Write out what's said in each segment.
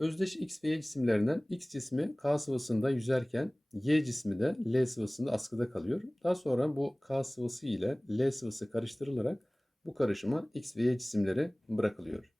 Özdeş X ve Y cisimlerinden X cismi K sıvısında yüzerken Y cismi de L sıvısında askıda kalıyor. Daha sonra bu K sıvısı ile L sıvısı karıştırılarak bu karışıma X ve Y cisimleri bırakılıyor.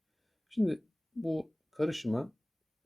Şimdi bu karışıma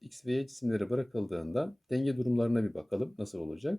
X ve Y cisimleri bırakıldığında denge durumlarına bir bakalım nasıl olacak.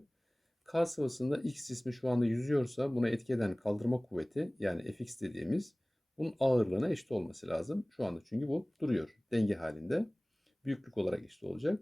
K sıvısında X cismi şu anda yüzüyorsa buna etki eden kaldırma kuvveti yani Fx dediğimiz bunun ağırlığına eşit olması lazım. Şu anda çünkü bu duruyor denge halinde büyüklük olarak eşit olacak.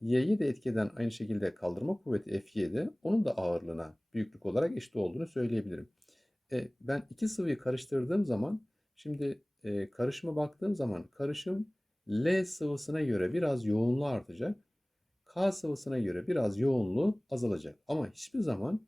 Y'yi de etkeden aynı şekilde kaldırma kuvveti F'ye onun da ağırlığına büyüklük olarak eşit olduğunu söyleyebilirim. E, ben iki sıvıyı karıştırdığım zaman şimdi e, karışıma baktığım zaman karışım L sıvısına göre biraz yoğunluğu artacak. K sıvısına göre biraz yoğunluğu azalacak. Ama hiçbir zaman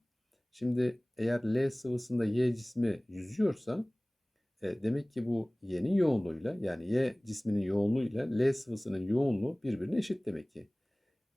şimdi eğer L sıvısında Y cismi yüzüyorsa e, demek ki bu Y'nin yoğunluğuyla yani Y cisminin yoğunluğuyla L sıvısının yoğunluğu birbirine eşit demek ki.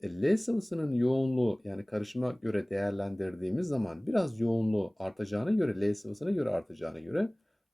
E, L sıvısının yoğunluğu yani karışıma göre değerlendirdiğimiz zaman biraz yoğunluğu artacağına göre L sıvısına göre artacağına göre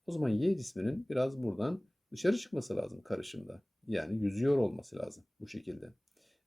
o zaman Y cisminin biraz buradan dışarı çıkması lazım karışımda. Yani yüzüyor olması lazım bu şekilde.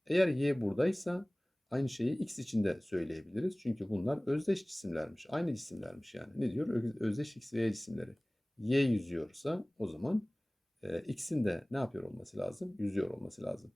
Eğer Y buradaysa aynı şeyi X için de söyleyebiliriz. Çünkü bunlar özdeş cisimlermiş. Aynı cisimlermiş yani. Ne diyor? Özdeş X ve Y cisimleri. Y yüzüyorsa o zaman e, X'in de ne yapıyor olması lazım? Yüzüyor olması lazım.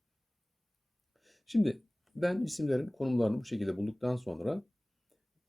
Şimdi ben isimlerin konumlarını bu şekilde bulduktan sonra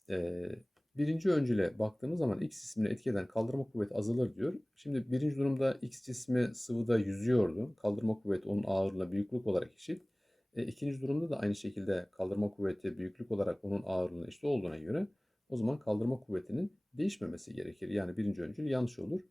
e, birinci öncüle baktığımız zaman X ismini etki eden kaldırma kuvveti azalır diyor. Şimdi birinci durumda X cismi sıvıda yüzüyordu. Kaldırma kuvveti onun ağırlığına büyüklük olarak eşit. E, ikinci durumda da aynı şekilde kaldırma kuvveti büyüklük olarak onun ağırlığına eşit olduğuna göre o zaman kaldırma kuvvetinin değişmemesi gerekir. Yani birinci öncül yanlış olur.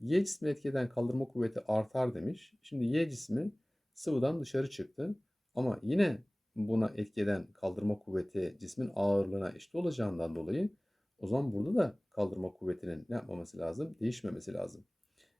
Y cismi etkeden kaldırma kuvveti artar demiş. Şimdi Y cismi sıvıdan dışarı çıktı. Ama yine buna etkeden kaldırma kuvveti cismin ağırlığına eşit olacağından dolayı o zaman burada da kaldırma kuvvetinin ne yapmaması lazım? Değişmemesi lazım.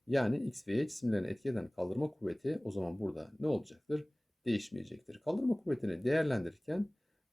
Yani X ve Y cisimlerini etkeden kaldırma kuvveti o zaman burada ne olacaktır? Değişmeyecektir. Kaldırma kuvvetini değerlendirirken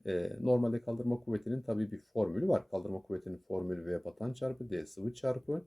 e, normalde kaldırma kuvvetinin tabii bir formülü var. Kaldırma kuvvetinin formülü V batan çarpı D sıvı çarpı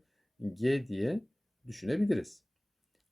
G diye düşünebiliriz.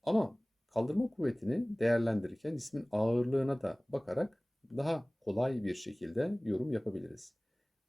Ama kaldırma kuvvetini değerlendirirken cismin ağırlığına da bakarak daha kolay bir şekilde yorum yapabiliriz.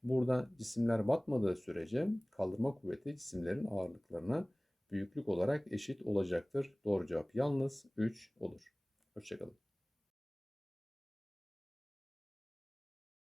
Burada cisimler batmadığı sürece kaldırma kuvveti cisimlerin ağırlıklarına büyüklük olarak eşit olacaktır. Doğru cevap yalnız 3 olur. Hoşçakalın.